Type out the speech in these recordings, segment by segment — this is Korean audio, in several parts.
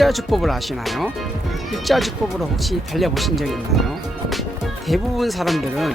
일자주법을 아시나요? 일자주법으로 혹시 달려보신 적 있나요? 대부분 사람들은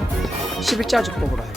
11자주법으로 해요.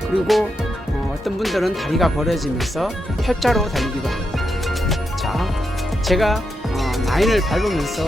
그리고 어, 어떤 분들은 다리가 벌어지면서 팔자로 달리기도 합니다. 자, 제가 어, 라인을 밟으면서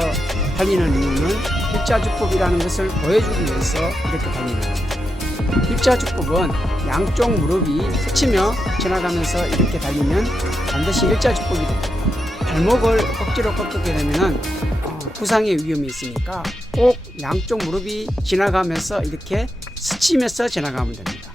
달리는 이유는 일자주법이라는 것을 보여주기 위해서 이렇게 달리는 겁니다. 일자주법은 양쪽 무릎이 스치며 지나가면서 이렇게 달리면 반드시 일자주법이 됩니다. 발목을 억지로 꺾게 되면 어, 부상의 위험이 있으니까 꼭 양쪽 무릎이 지나가면서 이렇게 스치면서 지나가면 됩니다.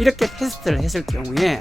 이렇게 테스트를 했을 경우에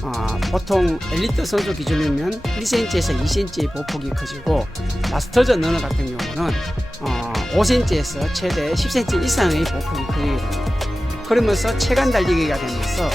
어, 보통 엘리트 선수 기준이면 1cm에서 2cm의 보폭이 커지고 마스터전 러너 같은 경우는 어, 5cm에서 최대 10cm 이상의 보폭이 커지게 됩니다. 그러면서 체간 달리기가 되면서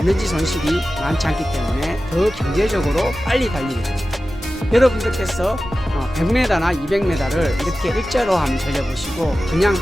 에너지 손실이 많지 않기 때문에 더 경제적으로 빨리 달리게 됩니다. 여러분들께서 어, 100m나 200m를 이렇게 일자로 한번 달려보시고 그냥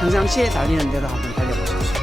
평상시에 달리는 대로 한번 달려보십시오.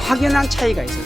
확연한 차이가 있어요.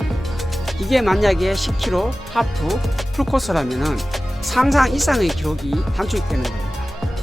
이게 만약에 10km 하프 풀코스라면은 상상 이상의 기록이 단축되는 겁니다.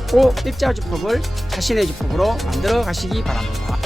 꼭 일자 주법을 자신의 주법으로 만들어 가시기 바랍니다.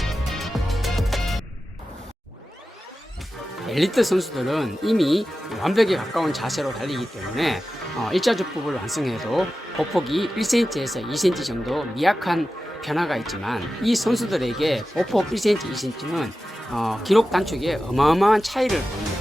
엘리트 선수들은 이미 완벽에 가까운 자세로 달리기 때문에 어, 일자주법을 완성해도 보폭이 1cm에서 2cm 정도 미약한 변화가 있지만 이 선수들에게 보폭 1cm, 2cm는 어, 기록 단축에 어마어마한 차이를 보입니다.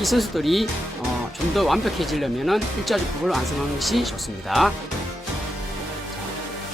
이 선수들이 어, 좀 더 완벽해지려면 일자주법을 완성하는 것이 좋습니다.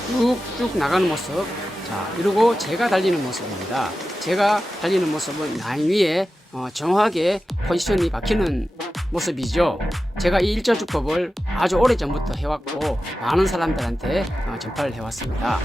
쭉쭉 나가는 모습. 자, 이러고 제가 달리는 모습입니다. 제가 달리는 모습은 라인 위에 어, 정확하게 포지션이 박히는 모습이죠. 제가 이 일자 주법을 아주 오래 전부터 해왔고 많은 사람들한테 어, 전파를 해왔습니다.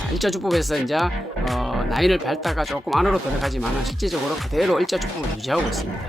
자, 일자 주법에서 이제 어, 라인을 밟다가 조금 안으로 들어가지만 실제적으로 그대로 일자 주법을 유지하고 있습니다.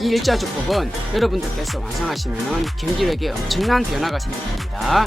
이 일자 주법은 여러분들께서 완성하시면 경기력에 엄청난 변화가 생길 겁니다.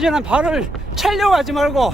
최전한 발을 찰려고 하지 말고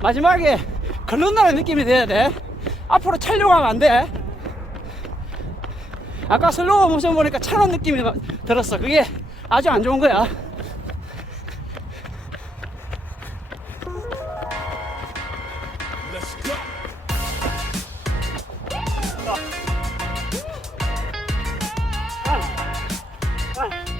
마지막에 걸른다는 느낌이 돼야 돼. 앞으로 찰려고 하면 안 돼. 아까 슬로우 모션 보니까 차는 느낌이 들었어. 그게 아주 안 좋은 거야.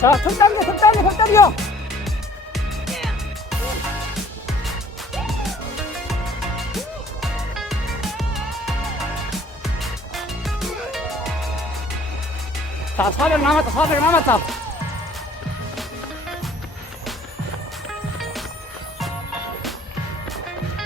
자, 턱 당겨, 턱 당겨, 턱 당겨. 자, 400 남았다, 400 남았다.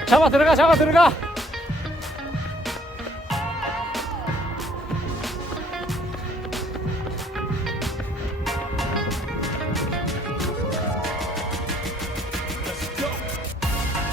잡아 들어가, 잡아 들어가.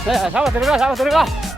네, 잡아 들어가, 잡아 들어가.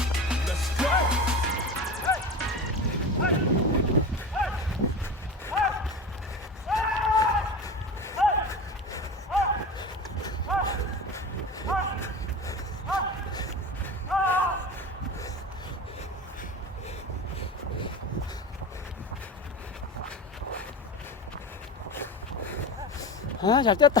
아, 잘 뛰었다.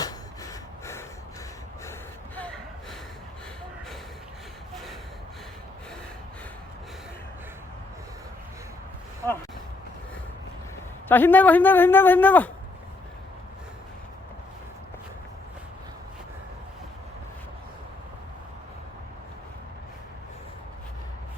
자, 힘내고, 힘내고, 힘내고, 힘내고.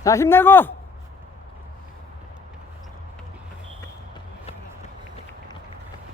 자, 힘내고.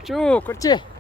쭉, 그렇지.